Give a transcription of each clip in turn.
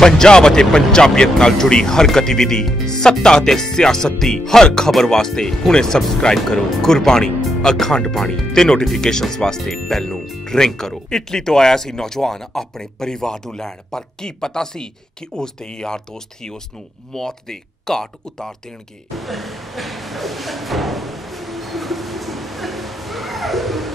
ਪੰਜਾਬ ਅਤੇ ਪੰਜਾਬੀਅਤ ਨਾਲ ਜੁੜੀ ਹਰ ਗਤੀਵਿਧੀ, ਸੱਤਾ ਅਤੇ ਸਿਆਸਤ ਦੀ ਹਰ ਖਬਰ ਵਾਸਤੇ ਹੁਣੇ ਸਬਸਕ੍ਰਾਈਬ ਕਰੋ। ਗੁਰਬਾਣੀ, ਅਖੰਡ ਬਾਣੀ ਤੇ ਨੋਟੀਫਿਕੇਸ਼ਨਸ ਵਾਸਤੇ ਬੈਲ ਨੂੰ ਰਿੰਗ ਕਰੋ। ਇਟਲੀ ਤੋਂ ਆਇਆ ਸੀ ਨੌਜਵਾਨ ਆਪਣੇ ਪਰਿਵਾਰ ਨੂੰ ਲੈਣ, ਪਰ ਕੀ ਪਤਾ ਸੀ ਕਿ ਉਸ ਦੇ ਯਾਰ ਦੋਸਤ ਹੀ ਉਸ ਨੂੰ ਮੌਤ ਦੇ ਘਾਟ ਉਤਾਰ ਦੇਣਗੇ।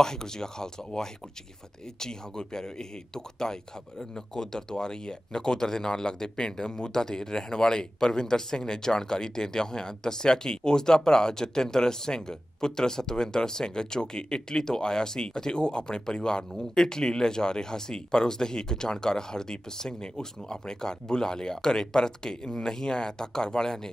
ਵਾਹਿਗੁਰੂ ਜੀ ਕਾ ਖਾਲਸਾ, ਵਾਹਿਗੁਰੂ ਜੀ ਕੀ ਫਤਿਹ। ਜੀ ਹਾਂ, ਗੁਰ ਪਿਆਰਿਓ, ਇਹ ਦੁਖਦਾਈ ਖਬਰ ਨਕੋਦਰ ਤੋਂ ਆ ਰਹੀ ਹੈ। ਨਕੋਦਰ ਦੇ ਨਾਲ ਲੱਗਦੇ ਪਿੰਡ ਮੂਦਾ ਦੇ ਰਹਿਣ ਵਾਲੇ ਪਰਵਿੰਦਰ ਸਿੰਘ ਨੇ ਜਾਣਕਾਰੀ ਦਿੰਦਿਆਂ ਹੋਇਆਂ ਦੱਸਿਆ ਕਿ ਉਸ ਦਾ ਭਰਾ ਜਤਿੰਦਰ ਸਿੰਘ ਪੁੱਤਰ ਸਤਵਿੰਦਰ ਸਿੰਘ, ਜੋ ਕਿ ਇਟਲੀ ਤੋਂ ਆਇਆ ਸੀ ਅਤੇ ਉਹ ਆਪਣੇ ਪਰਿਵਾਰ ਨੂੰ ਇਟਲੀ ਲੈ ਜਾ ਰਿਹਾ ਸੀ। ਪਰ ਉਸ ਦੇ ਹੀ ਇੱਕ ਜਾਣਕਾਰ ਹਰਦੀਪ ਸਿੰਘ ਨੇ ਉਸ ਨੂੰ ਆਪਣੇ ਘਰ ਬੁਲਾ ਲਿਆ। ਘਰੇ ਪਰਤ ਕੇ ਨਹੀਂ ਆਇਆ ਤਾਂ ਘਰ ਵਾਲਿਆਂ ਨੇ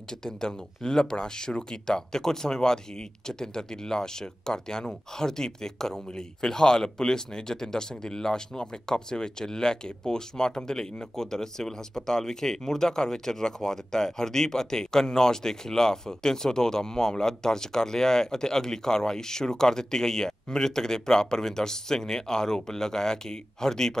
ਜਤਿੰਦਰ ਨੂੰ ਲੱਭਣਾ ਸ਼ੁਰੂ ਕੀਤਾ ਤੇ ਕੁਝ ਸਮੇਂ ਬਾਅਦ ਹੀ ਜਤਿੰਦਰ ਦੀ ਲਾਸ਼ ਘਰਦਿਆਂ ਨੂੰ ਹਰਦੀਪ ਦੇ ਘਰੋਂ ਮਿਲੀ। ਫਿਲਹਾਲ ਪੁਲਿਸ ਨੇ ਜਤਿੰਦਰ ਸਿੰਘ ਦੀ ਲਾਸ਼ ਨੂੰ ਆਪਣੇ ਕਬਜ਼ੇ ਵਿੱਚ ਲੈ ਕੇ ਪੋਸਟਮਾਰਟਮ ਦੇ ਲਈ ਨਕੋਦਰ ਸਿਵਲ ਹਸਪਤਾਲ ਵਿਖੇ ਮੁਰਦਾ ਘਰ ਵਿੱਚ ਰਖਵਾ ਦਿੱਤਾ ਹੈ। ਹਰਦੀਪ ਅਤੇ ਕਨੌਜ ਦੇ ਖਿਲਾਫ 302 ਦਾ ਮਾਮਲਾ ਦਰਜ ਕਰ ਲਿਆ ਹੈ ਅਤੇ ਅਗਲੀ ਕਾਰਵਾਈ ਸ਼ੁਰੂ ਕਰ ਦਿੱਤੀ ਗਈ ਹੈ। ਮ੍ਰਿਤਕ ਦੇ ਭਰਾ ਪਰਵਿੰਦਰ ਸਿੰਘ ਨੇ ਆਰੋਪ ਲਗਾਇਆ ਕਿ ਹਰਦੀਪ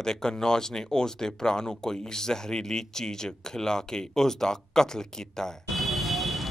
ਅਤੇ ਕਨੌਜ ਨੇ ਉਸ ਦੇ ਭਰਾ ਨੂੰ ਕੋਈ ਜ਼ਹਿਰੀਲੀ ਚੀਜ਼ ਖਿਲਾ ਕੇ ਉਸ ਦਾ ਕਤਲ ਕੀਤਾ ਹੈ।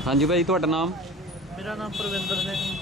ਹਾਂਜੀ ਭਾਈ ਤੁਹਾਡਾ ਨਾਮ? ਮੇਰਾ ਨਾਮ ਪ੍ਰਵਿੰਦਰ ਸਿੰਘ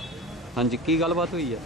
ਹਾਂਜੀ ਕੀ ਗੱਲਬਾਤ ਹੋਈ ਹੈ?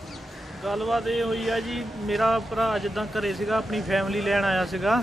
ਗੱਲਬਾਤ ਇਹ ਹੋਈ ਆ ਜੀ ਮੇਰਾ ਭਰਾ ਜਿੱਦਾਂ ਘਰੇ ਸੀਗਾ ਆਪਣੀ ਫੈਮਿਲੀ ਲੈਣ ਆਇਆ ਸੀਗਾ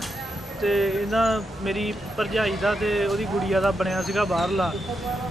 ਤੇ ਇਹਨਾਂ ਮੇਰੀ ਭਰਜਾਈ ਦਾ ਤੇ ਉਹਦੀ ਗੁੜੀਆ ਦਾ ਬਣਿਆ ਸੀਗਾ ਬਾਹਰਲਾ।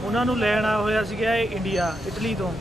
ਉਹਨਾਂ ਨੂੰ ਲੈਣ ਆਇਆ ਹੋਇਆ ਸੀਗਾ ਇਹ ਇੰਡੀਆ ਇਟਲੀ ਤੋਂ।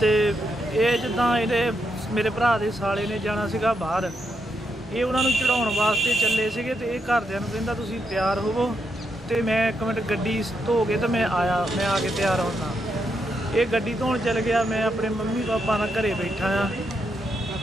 ਤੇ ਇਹ ਜਿੱਦਾਂ ਇਹਦੇ ਮੇਰੇ ਭਰਾ ਦੇ ਸਾਲੇ ਨੇ ਜਾਣਾ ਸੀਗਾ ਬਾਹਰ, ਇਹ ਉਹਨਾਂ ਨੂੰ ਚੜਾਉਣ ਵਾਸਤੇ ਚੱਲੇ ਸੀਗੇ ਤੇ ਇਹ ਘਰਦਿਆਂ ਨੂੰ ਕਹਿੰਦਾ ਤੁਸੀਂ ਤਿਆਰ ਹੋਵੋ ਤੇ ਮੈਂ ਇੱਕ ਮਿੰਟ ਗੱਡੀ ਧੋ ਕੇ ਤੇ ਮੈਂ ਆਇਆ, ਮੈਂ ਆ ਕੇ ਤਿਆਰ ਹੋਣਾ ਇਹ ਗੱਡੀ ਧੋਣ ਚੱਲ ਗਿਆ, ਮੈਂ ਆਪਣੇ ਮੰਮੀ ਪਾਪਾ ਨਾਲ ਘਰੇ ਬੈਠਾ ਆ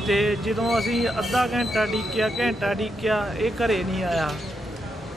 ਤੇ ਜਦੋਂ ਅਸੀਂ ਅੱਧਾ ਘੰਟਾ ਡੀਕਿਆ ਘੰਟਾ ਡੀਕਿਆ ਇਹ ਘਰੇ ਨਹੀਂ ਆਇਆ।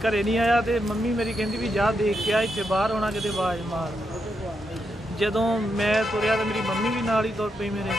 ਘਰੇ ਨਹੀਂ ਆਇਆ ਤੇ ਮੰਮੀ ਮੇਰੀ ਕਹਿੰਦੀ ਵੀ ਜਾ ਦੇਖ ਕੇ ਆ, ਇੱਥੇ ਬਾਹਰ ਹੋਣਾ ਕਿਤੇ ਆਵਾਜ਼ ਮਾਰ। ਜਦੋਂ ਮੈਂ ਤੁਰਿਆ ਤਾਂ ਮੇਰੀ ਮੰਮੀ ਵੀ ਨਾਲ ਹੀ ਤੁਰ ਪਈ ਮੇਰੇ।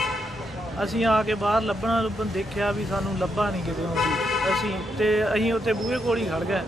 ਅਸੀਂ ਆ ਕੇ ਬਾਹਰ ਲੱਭਣਾ ਲੱਭਣ ਦੇਖਿਆ ਵੀ ਸਾਨੂੰ ਲੱਭਾ ਨਹੀਂ ਕਿਤੇ ਹੁੰਦੀ ਅਸੀਂ ਤੇ ਅਸੀਂ ਉੱਥੇ ਬੂਹੇ ਕੋਲ ਹੀ ਖੜ ਗਏ।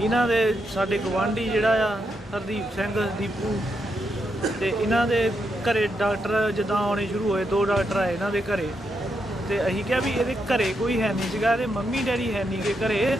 ਇਹਨਾਂ ਦੇ ਸਾਡੇ ਗਵਾਂਢੀ ਜਿਹੜਾ ਆ, ਹਰਦੀਪ ਸਿੰਘ, ਦੀਪੂ, ਤੇ ਇਹਨਾਂ ਦੇ ਘਰੇ ਡਾਕਟਰ ਜਿੱਦਾਂ ਆਉਣੇ ਸ਼ੁਰੂ ਹੋਏ, ਦੋ ਡਾਕਟਰ ਆਏ ਇਹਨਾਂ ਦੇ ਘਰੇ। ਤੇ ਅਸੀਂ ਕਿਹਾ ਵੀ ਇਹਦੇ ਘਰੇ ਕੋਈ ਹੈ ਨਹੀਂ ਸੀਗਾ, ਇਹਦੇ ਮੰਮੀ ਡੈਡੀ ਹੈ ਨਹੀਂ ਗੇ ਘਰੇ।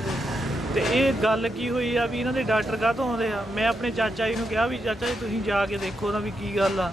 ਤੇ ਇਹ ਗੱਲ ਕੀ ਹੋਈ ਆ ਵੀ ਇਹਨਾਂ ਦੇ ਡਾਕਟਰ ਕਾਹਤੋਂ ਆਉਂਦੇ ਆ? ਮੈਂ ਆਪਣੇ ਚਾਚਾ ਜੀ ਨੂੰ ਕਿਹਾ ਵੀ ਚਾਚਾ ਜੀ ਤੁਸੀਂ ਜਾ ਕੇ ਦੇਖੋ ਨਾ ਵੀ ਕੀ ਗੱਲ ਆ।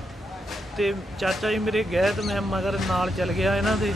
ਤੇ ਚਾਚਾ ਜੀ ਮੇਰੇ ਗਏ ਤੇ ਮੈਂ ਮਗਰ ਨਾਲ ਚੱਲ ਗਿਆ ਇਹਨਾਂ ਦੇ।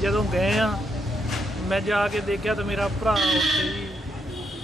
ਜਦੋਂ ਗਏ ਆ ਮੈਂ ਜਾ ਕੇ ਦੇਖਿਆ ਤਾਂ ਮੇਰਾ ਭਰਾ ਉੱਥੇ ਹੀ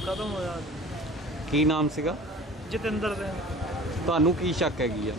ਖਤਮ ਹੋਇਆ। ਕੀ ਨਾਮ ਸੀਗਾ? ਜਤਿੰਦਰ ਸਿੰਘ। ਤੁਹਾਨੂੰ ਕੀ ਸ਼ੱਕ ਹੈਗੀ ਆ?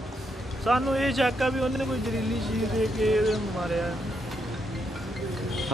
ਸਾਨੂੰ ਇਹ ਸ਼ੱਕ ਆ ਵੀ ਉਹਨੇ ਕੋਈ ਜ਼ਹਿਰੀਲੀ ਚੀਜ਼ ਦੇ ਕੇ ਮਾਰਿਆ।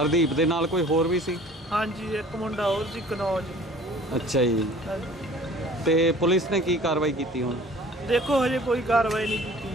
ਹਰਦੀਪ ਦੇ ਨਾਲ ਕੋਈ ਹੋਰ ਵੀ ਸੀ? ਹਾਂਜੀ ਇੱਕ ਮੁੰਡਾ ਹੋਰ ਸੀ ਕਨੌਜ। ਅੱਛਾ ਜੀ। ਹਾਂਜੀ। ਤੇ ਪੁਲਿਸ ਨੇ ਕੀ ਕਾਰਵਾਈ ਕੀਤੀ ਹੁਣ? ਦੇਖੋ ਹਜੇ ਕੋਈ ਕਾਰਵਾਈ ਨਹੀਂ ਕੀਤੀ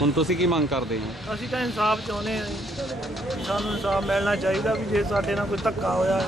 ਹੁਣ ਤੁਸੀਂ ਕੀ ਮੰਗ ਕਰਦੇ ਹੋ? ਅਸੀਂ ਤਾਂ ਇਨਸਾਫ ਚਾਹੁੰਦੇ ਹਾਂ ਜੀ। ਸਾਨੂੰ ਇਨਸਾਫ ਮਿਲਣਾ ਚਾਹੀਦਾ ਵੀ ਜੇ ਸਾਡੇ ਨਾਲ ਕੋਈ ਧੱਕਾ ਹੋਇਆ।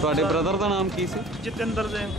ਤੁਹਾਡੇ ਬ੍ਰਦਰ ਦਾ ਨਾਮ ਕੀ ਸੀ? ਜਤਿੰਦਰ ਸਿੰਘ।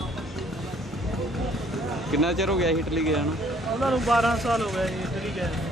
ਕਿੰਨਾ ਚਿਰ ਹੋ ਗਿਆ ਸੀ ਇਟਲੀ ਗਿਆ ਨੂੰ? ਉਹਨਾਂ ਨੂੰ 12 ਸਾਲ ਹੋ ਗਏ ਜੀ ਗਏ ਨੂੰ।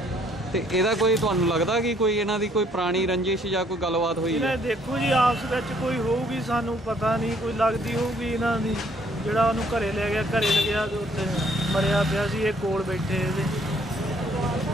ਤੇ ਇਹਦਾ ਕੋਈ ਤੁਹਾਨੂੰ ਲੱਗਦਾ ਕਿ ਕੋਈ ਇਹਨਾਂ ਦੀ ਕੋਈ ਪੁਰਾਣੀ ਰੰਜਿਸ਼ ਜਾਂ ਕੋਈ ਗੱਲਬਾਤ ਹੋਈ ਹੈ? ਇਹਨੇ ਦੇਖੋ ਜੀ ਆਪਸ ਵਿੱਚ ਕੋਈ ਹੋਊਗੀ ਸਾਨੂੰ ਪਤਾ ਨਹੀਂ ਕੋਈ ਲੱਗਦੀ ਹੋਊਗੀ ਇਹਨਾਂ ਦੀ। ਜਿਹੜਾ ਉਹਨੂੰ ਘਰੇ ਲੈ ਗਿਆ ਘਰੇ ਲੈ ਗਿਆ ਤੇ ਉੱਥੇ ਮਰਿਆ ਪਿਆ ਸੀ ਇਹ ਕੋਲ ਬੈਠੇ ਇਹਦੇ।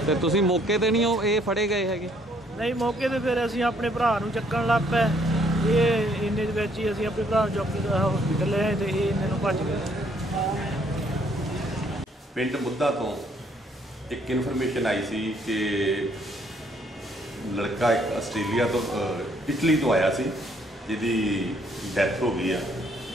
ਤੇ ਤੁਸੀਂ ਮੌਕੇ ਤੇ ਨਹੀਂ ਹੋ ਇਹ ਫੜੇ ਗਏ ਹੈਗੇ? ਨਹੀਂ ਮੌਕੇ ਤੇ ਫਿਰ ਅਸੀਂ ਆਪਣੇ ਭਰਾ ਨੂੰ ਚੱਕਣ ਲੱਗ ਪਏ। ਇਹ ਇੰਨੇ ਦੇ ਵਿੱਚ ਹੀ ਅਸੀਂ ਆਪਣੇ ਭਰਾ ਨੂੰ ਚੁੱਕ ਕੇ ਹਸਪੀਟਲ ਲੈ ਆਏ ਤੇ ਇਹ ਇੰਨੇ ਨੂੰ ਭੱਜ ਗਏ। ਪਿੰਡ ਮੁੱਦਾ ਤੋਂ ਇੱਕ ਇਨਫੋਰਮੇਸ਼ਨ ਆਈ ਸੀ ਕਿ ਲੜਕਾ ਇੱਕ ਆਸਟ੍ਰੇਲੀਆ ਤੋਂ ਅਹ, ਇਟਲੀ ਤੋਂ ਆਇਆ ਸੀ ਜਿਹਦੀ ਡੈਥ ਹੋ ਗਈ ਆ।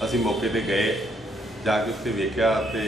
ਅਸੀਂ ਮੌਕੇ ਤੇ ਗਏ ਜਾ ਕੇ ਉੱਥੇ ਵੇਖਿਆ ਤੇ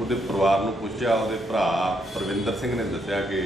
ਉਹਦੇ ਪਰਿਵਾਰ ਨੂੰ ਪੁੱਛਿਆ ਉਹਦੇ ਭਰਾ ਪ੍ਰਵਿੰਦਰ ਸਿੰਘ ਨੇ ਦੱਸਿਆ ਕਿ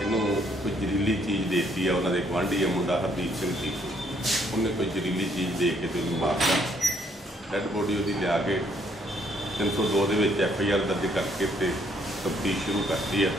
ਇਹਨੂੰ ਕੋਈ ਜ਼ਹਿਰੀਲੀ ਚੀਜ਼ ਦੇਤੀ ਆ ਉਹਨਾਂ ਦੇ ਗੁਆਂਢੀ ਆ ਮੁੰਡਾ ਹਰਦੀਪ ਸਿੰਘ ਸੀ ਉਹਨੇ ਕੋਈ ਜ਼ਹਿਰੀਲੀ ਚੀਜ਼ ਦੇ ਕੇ ਤੇ ਉਹਨੂੰ ਮਾਰਤਾ। ਡੈੱਡ ਬੋਡੀ ਉਹਦੀ ਲਿਆ ਕੇ 302 ਦੇ ਵਿੱਚ ਐਫ ਆਈ ਆਰ ਦਰਜ ਕਰਕੇ ਤੇ ਤਫਤੀਸ਼ ਸ਼ੁਰੂ ਕਰਤੀ ਹੈ।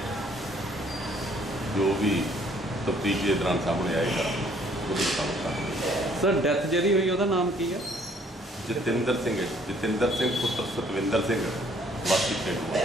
ਜੋ ਵੀ ਤਫਤੀਸ਼ ਦੇ ਦੌਰਾਨ ਸਾਹਮਣੇ ਆਏਗਾ ਉਹਦੇ ਮੁਤਾਬਕ ਸਰ ਡੈਥ ਜਿਹੜੀ ਹੋਈ ਉਹਦਾ ਨਾਮ ਕੀ ਹੈ? ਜਤਿੰਦਰ ਸਿੰਘ ਹੈ, ਜਤਿੰਦਰ ਸਿੰਘ ਪੁੱਤਰ ਸਤਵਿੰਦਰ ਸਿੰਘ ਵਾਸੀ ਪਿੰਡ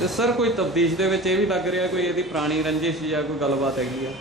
ਤੇ ਸਰ ਕੋਈ ਤਬਦੀਸ਼ ਦੇ ਵਿੱਚ ਇਹ ਵੀ ਲੱਗ ਰਿਹਾ ਕੋਈ ਇਹਦੀ ਪੁਰਾਣੀ ਰੰਜਿਸ਼ ਜਾਂ ਕੋਈ ਗੱਲਬਾਤ ਹੈਗੀ ਆ?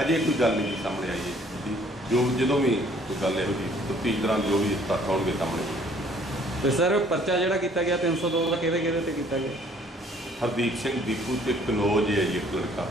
ਅਜੇ ਕੋਈ ਗੱਲ ਨਹੀਂ ਸਾਹਮਣੇ ਆਈ ਹੈ। ਜੀ ਜੋ ਜਦੋਂ ਵੀ ਕੋਈ ਗੱਲ ਇਹੋ ਜਿਹੀ ਤਫਤੀਸ਼ ਦੌਰਾਨ ਜੋ ਵੀ ਤੱਥ ਆਉਣਗੇ ਸਾਹਮਣੇ। ਤੇ ਸਰ ਪਰਚਾ ਜਿਹੜਾ ਕੀਤਾ ਗਿਆ 302 ਦਾ ਕਿਹਦੇ ਕਿਹਦੇ ਤੇ ਕੀਤਾ ਗਿਆ? ਹਰਦੀਪ ਸਿੰਘ ਦੀਪੂ ਤੇ ਕਨੋਜ ਹੈ ਜੀ ਇੱਕ ਲੜਕਾ।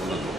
ਉਹਨਾਂ ਤੋਂ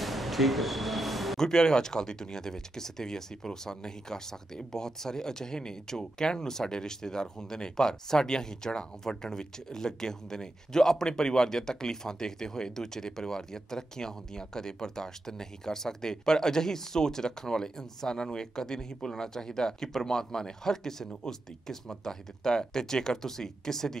ਠੀਕ ਹੈ। ਗੁਰਪਿਆਰੇ ਅੱਜ ਕੱਲ੍ਹ ਦੀ ਦੁਨੀਆ ਦੇ ਵਿੱਚ ਕਿਸੇ ਤੇ ਵੀ ਅਸੀਂ ਭਰੋਸਾ ਨਹੀਂ ਕਰ ਸਕਦੇ। ਬਹੁਤ ਸਾਰੇ ਅਜਿਹੇ ਨੇ ਜੋ ਕਹਿਣ ਨੂੰ ਸਾਡੇ ਰਿਸ਼ਤੇਦਾਰ ਹੁੰਦੇ ਨੇ, ਪਰ ਸਾਡੀਆਂ ਹੀ ਜੜ੍ਹਾਂ ਵੱਢਣ ਵਿੱਚ ਲੱਗੇ ਹੁੰਦੇ ਨੇ, ਜੋ ਆਪਣੇ ਪਰਿਵਾਰ ਦੀਆਂ ਤਕਲੀਫਾਂ ਦੇਖਦੇ ਹੋਏ ਦੂਜੇ ਦੇ ਪਰਿਵਾਰ ਦੀਆਂ ਤਰੱਕੀਆਂ ਹੁੰਦੀਆਂ ਕਦੇ ਬਰਦਾਸ਼ਤ ਨਹੀਂ ਕਰ ਸਕਦੇ। ਪਰ ਅਜਿਹੀ ਸੋਚ ਰੱਖਣ ਵਾਲੇ ਇਨਸਾਨਾਂ ਨੂੰ ਇਹ ਕਦੇ ਨਹੀਂ ਭੁੱਲਣਾ ਚਾਹੀਦਾ ਕਿ ਪਰਮਾਤਮਾ ਨੇ ਹਰ ਕਿਸੇ ਨੂੰ ਉਸ ਦੀ ਕਿਸਮਤ ਦਾ ਹੀ ਦਿੱਤਾ ਹੈ। ਤੇ ਜੇਕਰ ਤੁਸੀਂ ਕਿਸੇ ਦੀ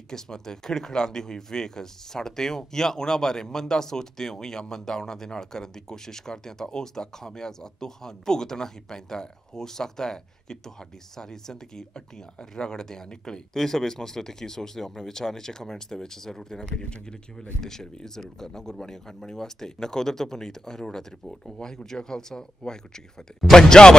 ਕਿਸਮਤ ਖਿੜਖੜਾਉਂਦੀ ਹੋਈ ਵੇਖ ਸੜਦੇ ਹੋ ਜਾਂ ਉਹਨਾਂ ਬਾਰੇ ਮੰਦਾ ਸੋਚਦੇ ਹੋ ਜਾਂ ਮੰਦਾ ਉਹਨਾਂ ਦੇ ਨਾਲ ਕਰਨ ਦੀ ਕੋਸ਼ਿਸ਼ ਕਰਦੇ ਹੋ, ਤਾਂ ਉਸ ਦਾ ਖਾਮਿਆਜ਼ਾ ਤੁਹਾਨੂੰ ਭੁਗਤਣਾ ਹੀ ਪੈਂਦਾ ਹੈ। ਹੋ ਸਕਦਾ ਹੈ ਕਿ ਤੁਹਾਡੀ ਸਾਰੀ ਜ਼ਿੰਦਗੀ ਅੱਡੀਆਂ ਰਗੜਦਿਆਂ ਨਿਕਲੇ। ਤੁਸੀਂ ਸਭ ਇਸ ਮਸਲੇ ਤੇ ਕੀ ਸੋਚਦੇ ਹੋ, ਆਪਣੇ ਵਿਚਾਰ ਨੀਚੇ ਕਮੈਂਟਸ ਦੇ ਵਿੱਚ ਜ਼ਰੂਰ ਦੇਣਾ। ਵੀਡੀਓ ਚੰਗੀ ਲੱਗੀ ਹੋਵੇ ਲਾਈਕ ਤੇ ਸ਼ੇਅਰ ਵੀ ਜ਼ਰੂਰ ਕਰਨਾ। ਗੁਰਬਾਣੀ ਅਖੰਡ ਬਾਣੀ ਵਾਸਤੇ ਨਕੋਦਰ ਤੋਂ ਪੁਨੀਤ ਅਰੋੜਾ ਦੀ ਰਿਪੋਰਟ ਵਾਹਿਗੁਰੂ ਜੀ ਕਾ ਖਾਲਸਾ, ਵਾਹਿਗੁਰੂ ਜੀ ਕੀ ਫਤਿਹ। ਪੰਜਾਬ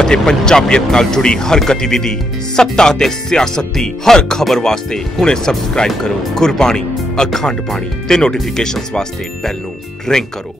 ਅਤੇ ਪੰਜਾਬੀਅਤ ਨਾਲ ਜੁੜੀ ਹਰ ਗਤੀਵਿਧੀ, ਸੱਤਾ ਅਤੇ ਸਿਆਸਤ ਦੀ ਹਰ ਖਬਰ ਵਾਸਤੇ ਹੁਣੇ ਸਬਸਕ੍ਰਾਈਬ ਕਰੋ। ਗੁਰਬਾਣੀ ਅਖੰਡ ਬਾਣੀ ਤੇ ਨੋਟੀਫਿਕੇਸ਼ਨਸ ਵਾਸਤੇ ਬੈਲ ਨੂੰ ਰਿੰਗ ਕਰੋ।